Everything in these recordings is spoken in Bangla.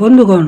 বন্ধুগণ,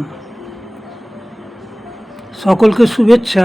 সকলকে শুভেচ্ছা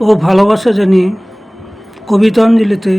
ও ভালোবাসা জানিয়ে কবিতাঞ্জলিতে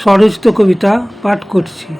স্বরচিত কবিতা পাঠ করছি।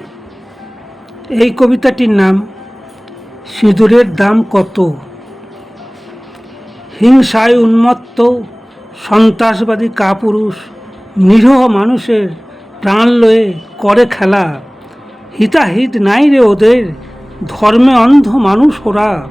এই কবিতাটির নাম, সিঁদুরের দাম কত? হিংসায় উন্মত্ত, সন্ত্রাসবাদী কাপুরুষ, নিরীহ মানুষের প্রাণ লয়ে করে খেলা। হিতাহিত নাই রে ওদের ধর্মে অন্ধ মানুষ ওরা।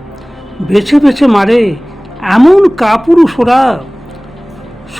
বেছে বেছে মারে এমন কাপুরুষ ওরা।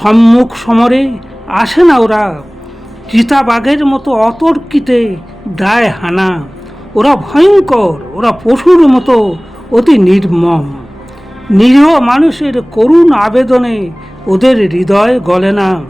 সম্মুখ সমরে আসে না ওরা। চিতাবাঘের মতো অতর্কিতে দায় হানা। ওরা ভয়ঙ্কর, ওরা পশুর মতো অতি নির্মম। নিরীহ মানুষের করুণ আবেদনে ওদের হৃদয় গলে না।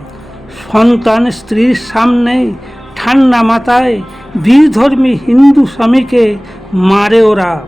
সন্তান স্ত্রীর সামনে ঠান্ডা মাথায় বীরধর্মী হিন্দু স্বামীকে মারে ওরা।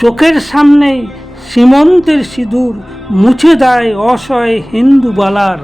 চোখের সামনে সীমন্তের সিঁদুর মুছে দেয় অসহায় হিন্দু বালার।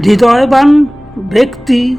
হৃদয়বান ব্যক্তি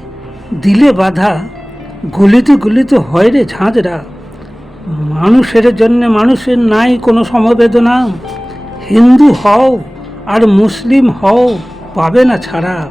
দিলে বাধা, গলিতে গলিতে হয় রে ঝাঁঝরা। মানুষের জন্য মানুষের নাই কোনো সমবেদনা। হিন্দু হও আর মুসলিম হও পাবে না ছাড়া।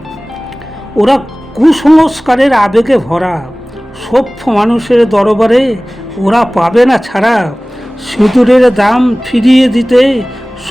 ওরা কুসংস্কারের আবেগে ভরা। সভ্য মানুষের দরবারে ওরা পাবে না ছাড়া। সিঁদুরের দাম ফিরিয়ে দিতে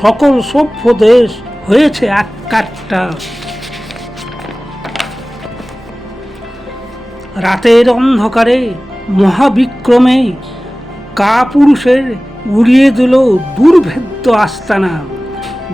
সকল সভ্য দেশ হয়েছে এক কাটটা রাতের অন্ধকারে মহাবিক্রমে কাপুরুষের উড়িয়ে দিল দুর্ভেদ্য আস্তানা।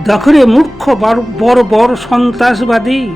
দখরে মূর্খ বার- বড় সন্ত্রাসবাদী,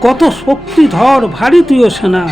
কত শক্তিধর ভারতীয় সেনা।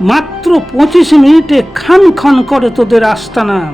মাত্র পঁচিশ মিনিটে খান খান করে তোদের আস্তানা।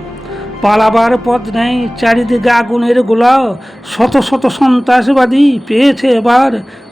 পালাবার পথ নেই, চারিদিকে আগুনের গোলা। শত শত সন্ত্রাসবাদী পেয়েছে এবার।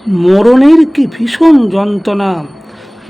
মরণের কি ভীষণ যন্ত্রণা।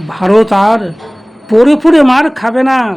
ভারত আর পড়ে পড়ে মার খাবে না।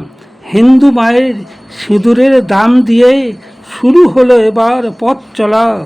হিন্দু মায়ের সিঁদুরের দাম দিয়ে শুরু হলো এবার পথ চলা।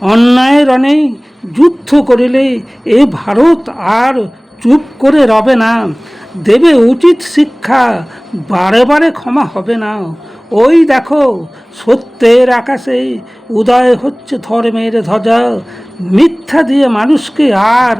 অন্যায়ের রণে যুদ্ধ করিলে এ ভারত আর চুপ করে রবে না। দেবে উচিত শিক্ষা, বারে বারে ক্ষমা হবে না। ওই দেখো, সত্যের আকাশে উদয় হচ্ছে ধর্মের ধ্বজা। মিথ্যা দিয়ে মানুষকে আর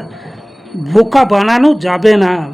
বোকা বানানো যাবে না।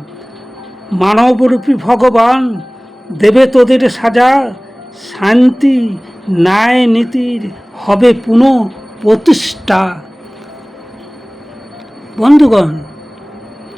মানবরূপী ভগবান, দেবে তোদের সাজা। শান্তি, ন্যায় নীতির হবে পুনঃ প্রতিষ্ঠা বন্ধুগণ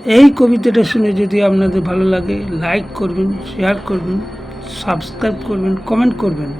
এই কবিতাটা শুনে যদি আপনাদের ভালো লাগে লাইক করবেন শেয়ার করবেন সাবস্ক্রাইব করবেন কমেন্ট করবেন।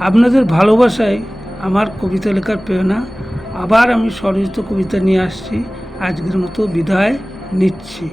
আপনাদের ভালোবাসায় আমার কবিতা লেখার প্রেরণা। আবার আমি স্বরচিত কবিতা নিয়ে আসছি। আজকের মতো বিদায় নিচ্ছি।